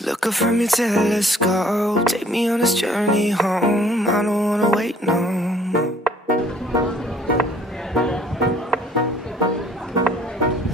Look up from your telescope, take me on this journey home. I don't wanna wait no more.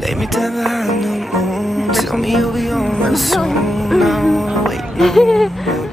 Lay me down behind the moon, tell me you'll be on soon. I don't wanna wait no more.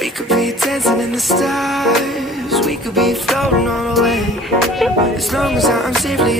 We could be dancing in the stars, we could be floating on the way. As long as I'm safely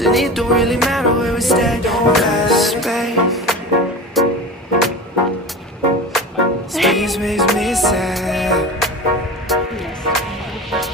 and it don't really matter where we stay. Cause space, space makes me sad.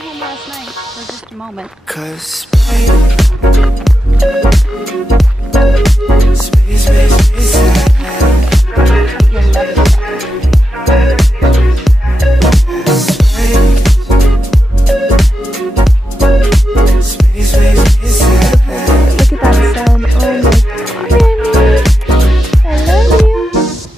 home last night for just a moment. Cause space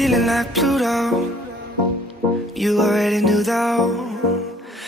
Feeling like Pluto. You already knew though.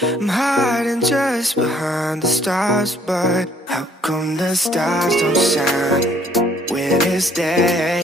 I'm hiding just behind the stars, but how come the stars don't shine when it's day?